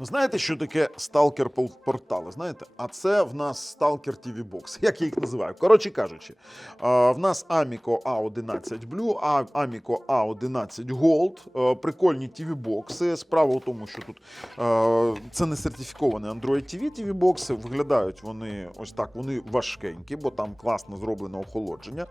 Знаєте, що таке сталкер портали? Знаєте? А це в нас сталкер TV Box, як я їх називаю. Коротше кажучи, в нас Amico A11 Blue, Amico A11 Gold, прикольні TV бокси. Справа в тому, що тут е, це не сертифіковані Android TV TV бокси. Виглядають вони ось так, вони важкенькі, бо там класно зроблено охолодження.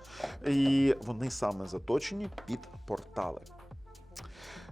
І вони саме заточені під портали.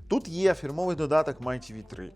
Тут є фірмовий додаток MyTV3.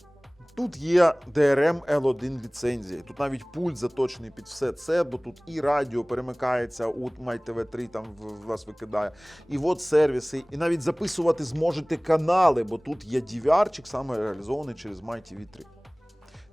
Тут є DRM L1 ліцензія. Тут навіть пульт заточений під все це, бо тут і радіо перемикається, у MyTV3 там в- в вас викидає, і от сервіси, і навіть записувати зможете канали, бо тут є DVR-чик саме реалізований через MyTV3.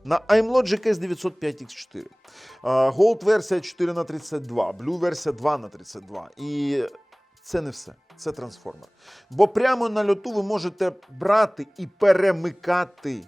На iMlogic S905X4. Е, Gold версія 4 на 32 Blue версія 2 на 32 І це не все. Це трансформер. Бо прямо на льоту ви можете брати і перемикати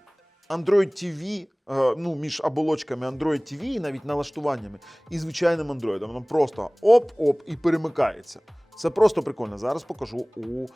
Android TV, е, ну, між оболочками Android TV і навіть налаштуваннями і звичайним Android. Воно просто оп-оп і перемикається. Це просто прикольно. Зараз покажу у е,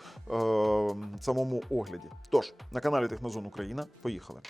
самому огляді. Тож, на каналі Технозон Україна. Поїхали.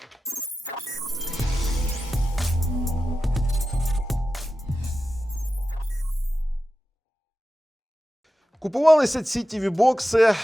Купувалися ці tv бокси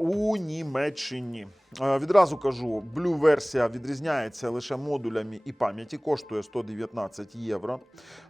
у Німеччині. Е, Відразу кажу, Blue версія відрізняється лише модулями і пам'яті, коштує 119 євро.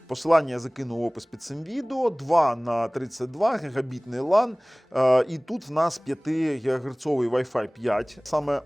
Посилання я закину в опис під цим відео. 2 на 32 гігабітний LAN. Е, І тут в нас 5 ГГц Wi-Fi 5. Саме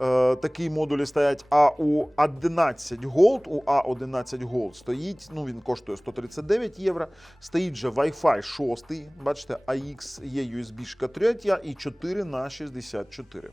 е, такі модулі стоять. А у 11 Gold, у A11 Gold стоїть, ну він коштує 139 євро. Стоїть же Wi-Fi 6, бачите, AX, є USB 3 і 4 на 64.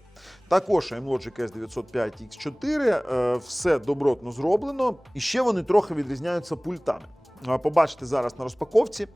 Також AMLogic S905 X4, е, все добротно зроблено. І ще вони трохи відрізняються пультами. Е, Побачите зараз на розпаковці.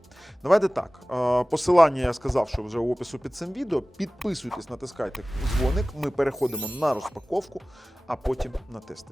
Давайте так. е, Посилання я сказав, що вже в опису під цим відео. Підписуйтесь, натискайте дзвоник. Ми переходимо на розпаковку, а потім на тести.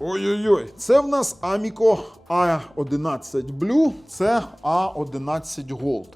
Ой-ой-ой, це в нас Amico A11 Blue, це A11 Gold.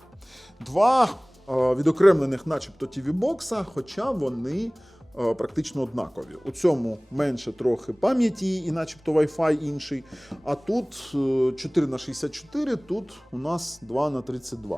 Два е, відокремлених, начебто, tv бокса хоча вони практично однакові. У цьому менше трохи пам'яті, і начебто Wi-Fi інший. А тут е, 4 на 64, тут у нас 2 на 32.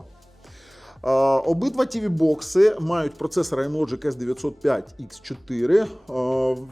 Е, Обидва tv бокси мають процесор iMlogic S905X4. Е,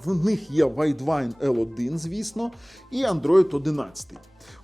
В них є Widevine L1, звісно, і Android 11.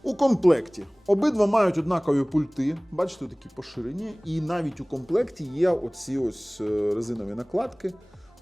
У комплекті обидва мають однакові пульти, бачите, такі поширені, і навіть у комплекті є оці ось е, резинові накладки е,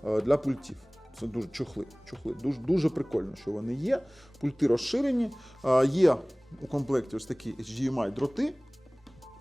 для пультів. Це дуже чохли. чохли. Дуже, дуже прикольно, що вони є. Пульти розширені. Е, Є у комплекті ось такі HDMI дроти.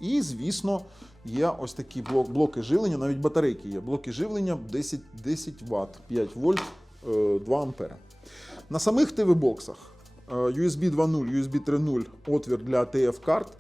І, звісно, є ось такі блок, блоки живлення, навіть батарейки є. Блоки живлення 10, 10 Вт, 5 вольт, е, 2 ампера. На самих TV-боксах е, USB 2.0, USB 3.0 отвір для TF-карт,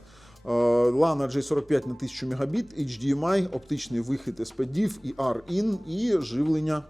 е, LAN RJ45 на 1000 Мбіт, HDMI, оптичний вихід SPDIF і R-IN і живлення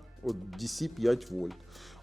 DC 5 вольт.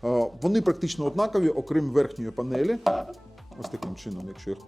Е, Вони практично однакові, окрім верхньої панелі. Ось таким чином, якщо їх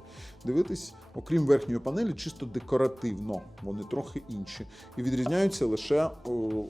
дивитись, окрім верхньої панелі, чисто декоративно, вони трохи інші. І відрізняються лише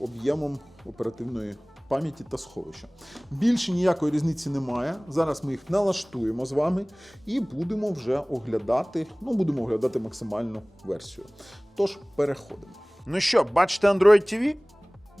об'ємом оперативної пам'яті та сховища. Більше ніякої різниці немає. Зараз ми їх налаштуємо з вами і будемо вже оглядати. Ну, будемо оглядати максимальну версію. Тож переходимо. Ну що, бачите Android TV?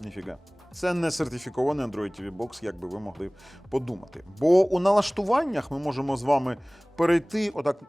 Ніфіга. Це не сертифікований Android TV Box, як би ви могли подумати. Бо у налаштуваннях ми можемо з вами перейти, отак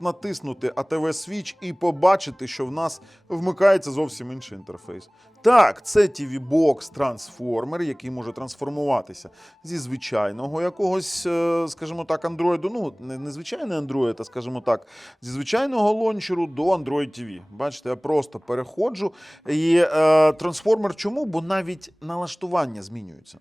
натиснути ATV Switch і побачити, що в нас вмикається зовсім інший інтерфейс. Так, це TV Box трансформер, який може трансформуватися зі звичайного якогось, е, скажімо так, Android, ну не, звичайний Android, а скажімо так, зі звичайного лончеру до Android TV. Бачите, я просто переходжу. І е, трансформер чому? Бо навіть налаштування змінюються.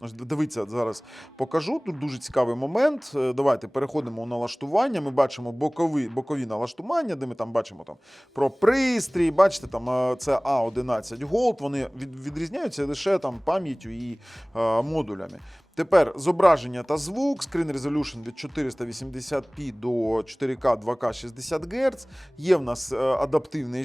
Дивіться, зараз покажу. Тут дуже цікавий момент. Е, Давайте переходимо у налаштування. Ми бачимо бокові, бокові налаштування, де ми там бачимо там про пристрій. Бачите, там е, це A11 Gold. Вони від, відрізняються лише там пам'яттю і е, модулями. Тепер зображення та звук, Screen Resolution від 480p до 4K 2K 60 Гц. Є в нас е, адаптивний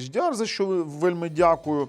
HDR, за що вельми дякую.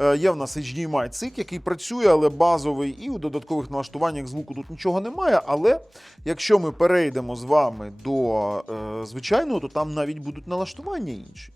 Е, Є в нас HDMI цик, який працює, але базовий, і у додаткових налаштуваннях звуку тут нічого немає. Але якщо ми перейдемо з вами до е, звичайного, то там навіть будуть налаштування інші.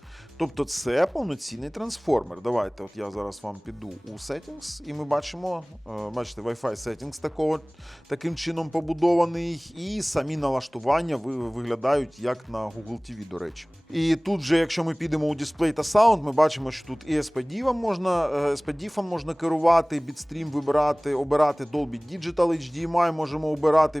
Тобто це повноцінний трансформер. Давайте, от я зараз вам піду у Settings, і ми бачимо, е, бачите, Wi-Fi Settings такого, таким чином побудований, і самі налаштування ви- виглядають як на Google TV, до речі. І тут же, якщо ми підемо у дисплей та саунд, ми бачимо, що тут і SPD можна, е, SPD можна керувати, бітстрім вибирати, обирати Dolby Digital, HDMI можемо обирати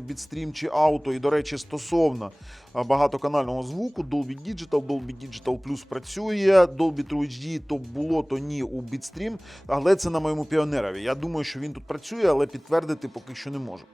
бітстрім чи ауто. І, до речі, стосовно багатоканального звуку, Dolby Digital, Dolby Digital Plus працює, Dolby True HD то було, то ні у Bitstream, але це на моєму піонерові. Я думаю, що він тут працює, але підтвердити поки що не можу.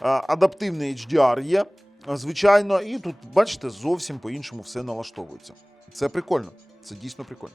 Адаптивний HDR є, звичайно, і тут, бачите, зовсім по-іншому все налаштовується. Це прикольно. Це дійсно прикольно.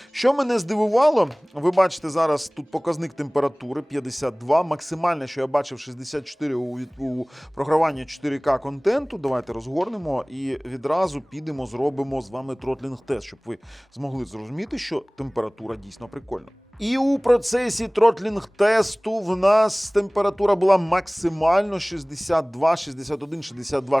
Що мене здивувало, ви бачите зараз тут показник температури 52, максимальне, що я бачив, 64 у, у програванні 4К контенту. Давайте розгорнемо і відразу підемо, зробимо з вами тротлінг тест, щоб ви змогли зрозуміти, що температура дійсно прикольна. І у процесі тротлінг тесту в нас температура була максимально 62, 61, 62,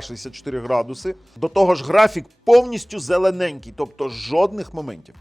64 градуси. До того ж, графік повністю зелененький, тобто жодних моментів.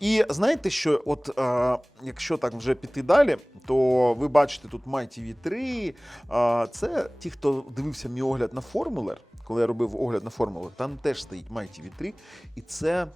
І знаєте, що от е, якщо так вже піти далі, то ви бачите тут MyTV 3. Е, це ті, хто дивився мій огляд на формулер, коли я робив огляд на формулер, там теж стоїть MyTV 3, і це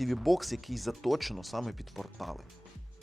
TV-бокс, який заточено саме під портали.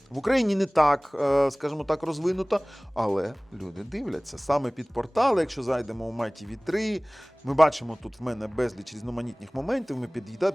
В Україні не так, е, скажімо так, розвинуто, але люди дивляться саме під портали. Якщо зайдемо у MyTV 3, ми бачимо тут в мене безліч різноманітних моментів. Ми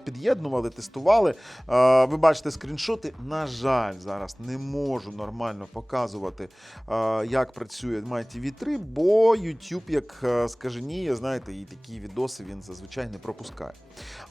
під'єднували, тестували. Е, Ви бачите скріншоти. На жаль, зараз не можу нормально показувати, е, як працює MyTV 3, бо YouTube, як скаженіє, знаєте, і такі відоси він зазвичай не пропускає.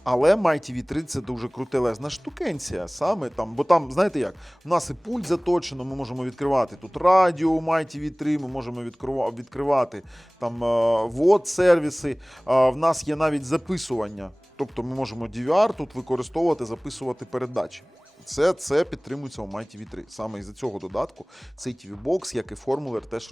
Але MyTV 3 це дуже крутелезна штукенція. Саме там, бо там, знаєте як, у нас і пульт заточено, ми можемо відкривати тут радіо у MyTV 3, ми можемо відкривати там е, вод сервіси. В нас є навіть записування. Тобто ми можемо DVR тут використовувати, записувати передачі. Це, це підтримується у MyTV 3. Саме із-за цього додатку цей TV-бокс, як і формулер, теж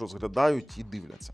розглядають і дивляться.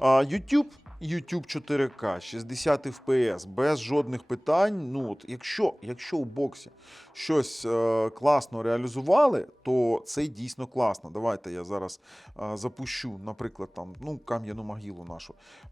YouTube, YouTube 4K, 60 FPS, без жодних питань. Ну, от, якщо, якщо у боксі щось е, класно реалізували, то це дійсно класно. Давайте я зараз е, запущу, наприклад, там, ну, кам'яну могилу нашу. Е,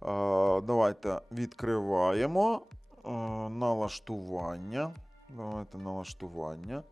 давайте відкриваємо е, налаштування. Давайте налаштування.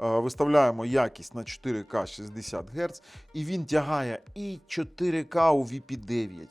Е, Виставляємо якість на 4К 60 Гц, і він тягає і 4К у VP9, е,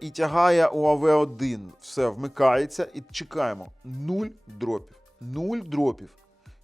і тягає у AV1. Все вмикається і чекаємо. Нуль дропів. Нуль дропів.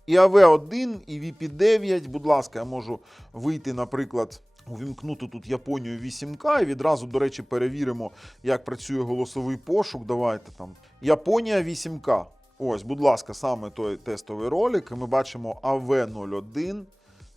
І AV1, і VP9, будь ласка, я можу вийти, наприклад, увімкнути тут Японію 8К, і відразу, до речі, перевіримо, як працює голосовий пошук. Давайте там. Японія 8К. Ось, будь ласка, саме той тестовий ролик. Ми бачимо AV01.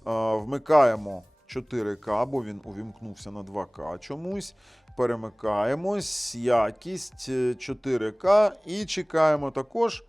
Е, Вмикаємо 4К, бо він увімкнувся на 2К чомусь. Перемикаємось, якість е, 4К і чекаємо також.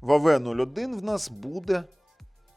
В AV01 в нас буде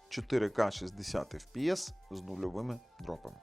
4К 60 FPS з нульовими дропами.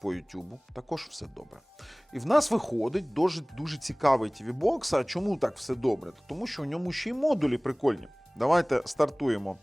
По YouTube також все добре. І в нас виходить дуже, дуже цікавий TV-бокс. А чому так все добре? Тому що в ньому ще й модулі прикольні. Давайте стартуємо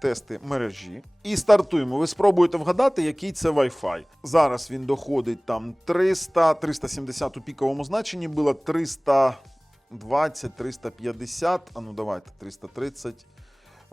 тести мережі. І стартуємо. Ви спробуєте вгадати, який це Wi-Fi. Зараз він доходить там 300, 370 у піковому значенні було 320, 350, а ну давайте 330.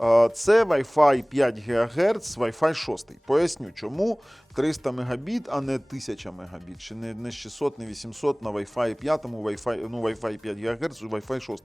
Е, Це Wi-Fi 5 ГГц, Wi-Fi 6. Поясню, чому 300 Мбіт, а не 1000 Мбіт, чи не, не 600, не 800 на Wi-Fi 5, Wi-Fi, ну, Wi-Fi 5 ГГц, Wi-Fi 6.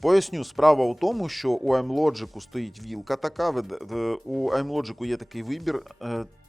Поясню, справа у тому, що у iMlogic стоїть вілка така. у M-Logic є такий вибір.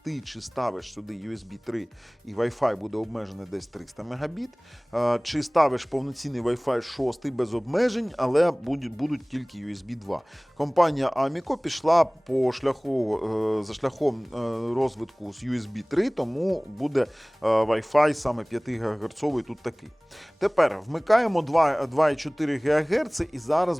Ти чи ставиш сюди USB 3 і Wi-Fi буде обмежений десь 300 Мбіт, е, чи ставиш повноцінний Wi-Fi 6 без обмежень, але будуть, тільки USB 2. Компанія Amico пішла по шляху е, за шляхом е, розвитку з USB 3, тому буде Wi-Fi саме 5 ГГц тут такий. Тепер вмикаємо 2,4 ГГц, і зараз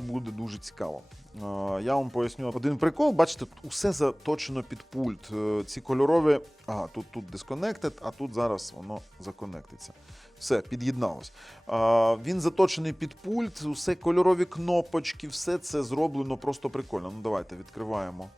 буде дуже цікаво. Я вам поясню один прикол. Бачите, тут усе заточено під пульт. Е, Ці кольорові. Ага, тут тут disconnected, а тут зараз воно законектиться. Все, під'єдналось. А, він заточений під пульт, усе кольорові кнопочки, все це зроблено просто прикольно. Ну, давайте відкриваємо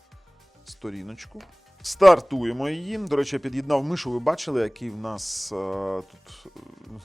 сторіночку. Стартуємо її. До речі, я під'єднав мишу. Ви бачили, який в нас е, тут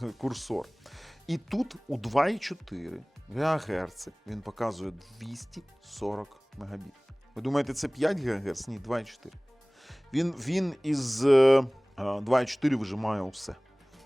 е, курсор. І тут у 2,4 ГГц він показує 240 Мбіт. Ви думаєте, це 5 ГГц? Ні, 2,4. Він, він із е, е, 2,4 вижимає усе.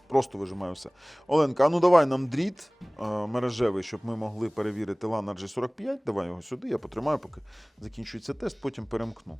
Просто вижимає все. Оленка, а ну давай нам дріт е, мережевий, щоб ми могли перевірити LAN RG45. Давай його сюди, я потримаю, поки закінчується тест, потім перемкну.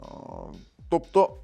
Е, тобто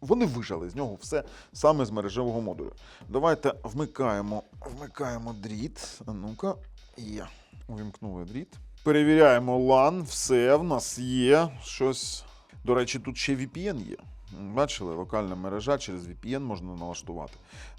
вони вижали з нього все саме з мережевого модулю. Давайте вмикаємо, вмикаємо дріт. Ну-ка, є. Увімкнули дріт. Перевіряємо LAN, все в нас є щось. До речі, тут ще VPN є. Бачили, локальна мережа через VPN можна налаштувати.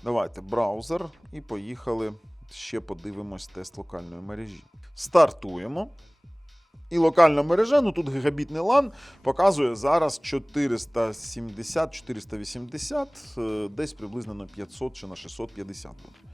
Давайте браузер і поїхали. Ще подивимось тест локальної мережі. Стартуємо. І локальна мережа, ну тут гігабітний LAN, показує зараз 470-480, е, десь приблизно на 500 чи на 650 буде.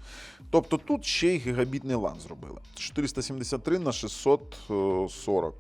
Тобто тут ще й гігабітний лан зробили. 473 на 640.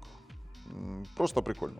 Просто прикольно.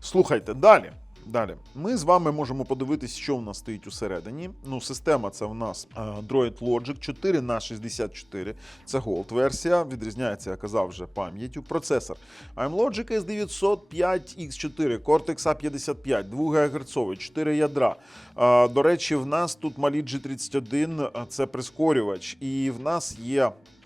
Слухайте, далі. Далі. Ми з вами можемо подивитись, що в нас стоїть усередині. Ну, система це в нас е, Droid Logic 4 на 64. Це Gold версія. Відрізняється, я казав вже пам'яттю. Процесор AMLogic S905X4, Cortex A55, 2 ГГц, 4 ядра. Е, До речі, в нас тут малі G31, е, це прискорювач, і в нас є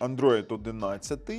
Android 11.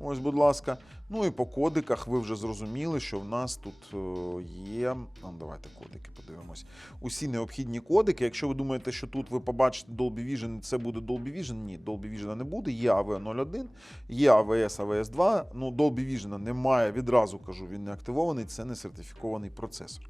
Ось, будь ласка. Ну і по кодиках ви вже зрозуміли, що в нас тут е, є. Ну, давайте кодики подивимось. Усі необхідні кодики. Якщо ви думаєте, що тут ви побачите Dolby Vision, це буде Dolby Vision, ні, Dolby Vision не буде. Є AV01, є AVS, AVS 2. Ну, Dolby Vision немає, відразу кажу, він не активований, це не сертифікований процесор.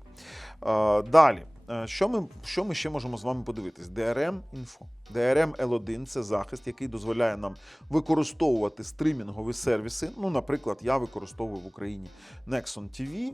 Е, Далі, що ми, що ми ще можемо з вами подивитись? DRM Info. DRM L1 це захист, який дозволяє нам використовувати стрімінгові сервіси. Ну, наприклад, я використовую в Україні Nexon TV.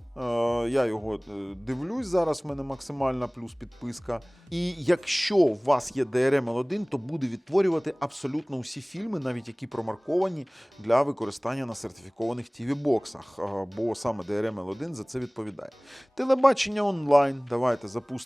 Е, Я його е, дивлюсь зараз. в мене максимальна плюс підписка. І якщо у вас є DRM L1, то буде відтворювати абсолютно усі фільми, навіть які промарковані для використання на сертифікованих tv боксах Е, бо саме DRM L1 за це відповідає. Телебачення онлайн. Давайте запустимо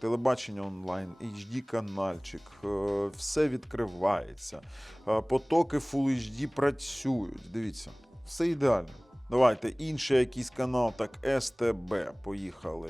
телебачення онлайн, HD канальчик, е, все відкривається. Е, Потоки Full HD працюють. Дивіться, все ідеально. Давайте інший якийсь канал, так СТБ. Поїхали.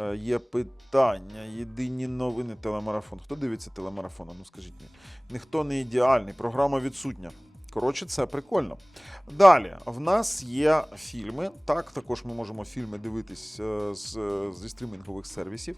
Е, Є питання, єдині новини, телемарафон. Хто дивиться телемарафон? Ну скажіть мені. Ніхто не ідеальний, програма відсутня. Коротше, це прикольно. Далі, в нас є фільми. Так, також ми можемо фільми дивитись е, з, зі стрімінгових сервісів.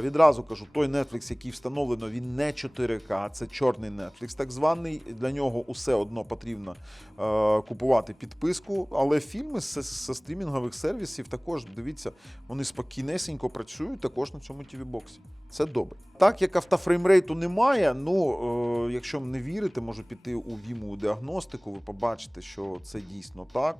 Відразу кажу, той Netflix, який встановлено, він не 4К, це чорний Netflix, так званий. Для нього усе одно потрібно е, купувати підписку. Але фільми з, стрімінгових сервісів також дивіться, вони спокійнесенько працюють також на цьому tv боксі Це добре. Так як автофреймрейту немає, ну е, якщо не вірите, можу піти у Віму діагностику, ви побачите, що це дійсно так.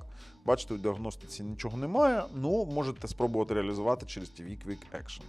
Бачите, у діагностиці нічого немає. Ну, можете спробувати реалізувати через TV Quick Action.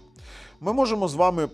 Ми можемо з вами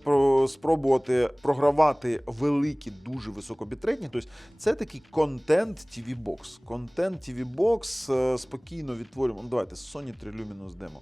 спробувати програвати великі, дуже високобітретні. Тобто це такий контент TV Box. Контент TV Box е, спокійно відтворюємо. Ну, давайте Sony 3 Luminous Demo.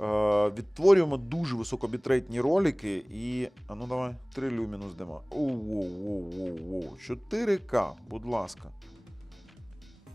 Е, відтворюємо дуже високобітретні ролики і. А ну давай, 3 Luminous Demo. Оу-оу-оу-оу-оу. 4К, будь ласка.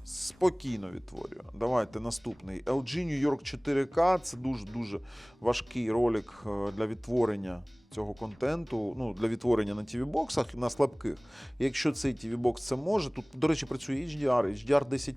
Спокійно відтворюю. Давайте наступний. LG New York 4K. Це дуже-дуже важкий ролик е, для відтворення цього контенту. Ну, для відтворення на tv боксах на слабких. Якщо цей tv бокс це може, тут, до речі, працює HDR, HDR 10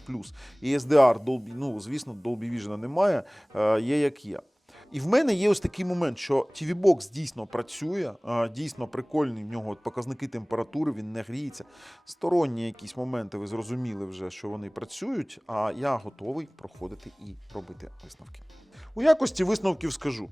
і SDR, Dolby, ну, звісно, Dolby Vision немає, е, є як є. І в мене є ось такий момент, що TV Box дійсно працює, дійсно прикольний. В нього показники температури, він не гріється. Сторонні якісь моменти, ви зрозуміли вже, що вони працюють. А я готовий проходити і робити висновки. У якості висновків скажу.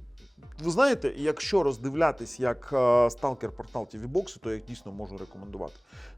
Ви знаєте, якщо роздивлятись як сталкер портал TV Box, то я їх дійсно можу рекомендувати.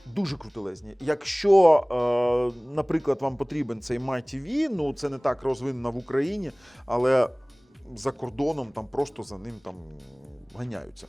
Дуже крутелезні. Якщо, наприклад, вам потрібен цей MyTV, ну це не так розвинено в Україні, але за кордоном там просто за ним там ганяються.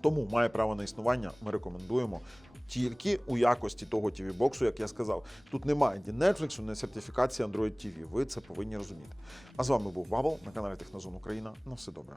Тому має право на існування. Ми рекомендуємо тільки у якості того tv боксу, як я сказав. Тут немає ні Netflix, ні сертифікації Android TV. Ви це повинні розуміти. А з вами був Бабл на каналі Технозон Україна. На все добре.